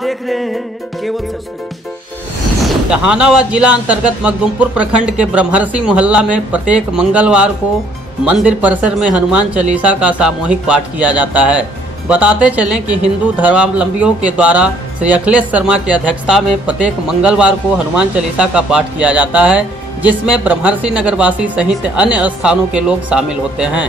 देख रहे हैं केवल सच जहानाबाद जिला अंतर्गत मखदुमपुर प्रखंड के ब्रह्मर्षि मोहल्ला में प्रत्येक मंगलवार को मंदिर परिसर में हनुमान चालीसा का सामूहिक पाठ किया जाता है। बताते चलें कि हिंदू धर्मावलंबियों के द्वारा श्री अखिलेश शर्मा की अध्यक्षता में प्रत्येक मंगलवार को हनुमान चालीसा का पाठ किया जाता है जिसमें ब्रह्मर्षि नगरवासी सहित अन्य स्थानों के लोग शामिल होते हैं।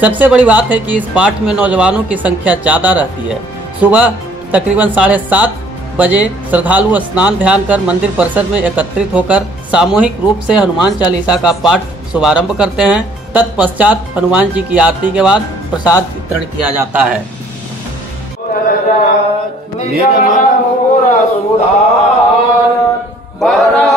सबसे बड़ी बात है कि इस पाठ में नौजवानों की संख्या ज़्यादा रहती है। सुबह तकरीबन साढ़े सात बजे श्रद्धालु स्नान ध्यान कर मंदिर परिसर में एकत्रित होकर सामूहिक रूप से हनुमान चालीसा का पाठ शुभारंभ करते हैं। तत्पश्चात हनुमान जी की आरती के बाद प्रसाद वितरण किया जाता है।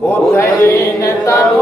बुद्धहीन तनु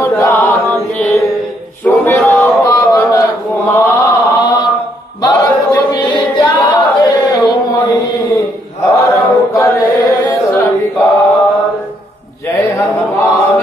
जय हनुमान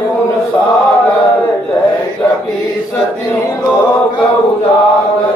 गुण सागर जय कपी सती लोक उजागर।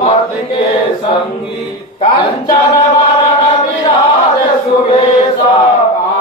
सुमत के संगी। कंचन वरण विराज सुबेसा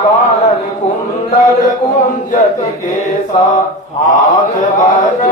कानन कुंडल कुंजत केसा हाथ गदा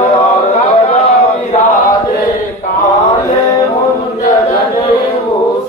विराजे काले मुंज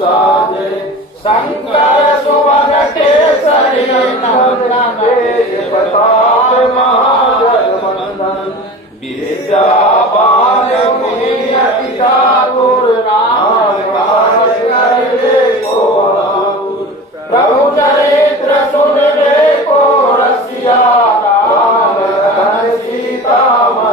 साजे शंकर प्रताप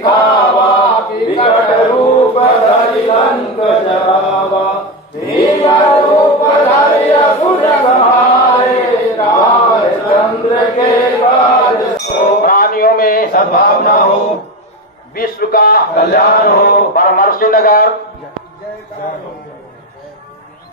दिखावा, विकट रूप धरि लंक जरावा भीम रूप धरि असुर के प्राणियों में सद्भावना हो, विश्व का कल्याण हो, परमर्षि नगर।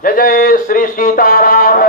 जय जय श्री सीताराम।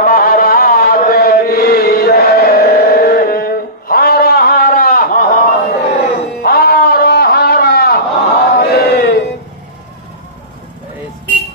is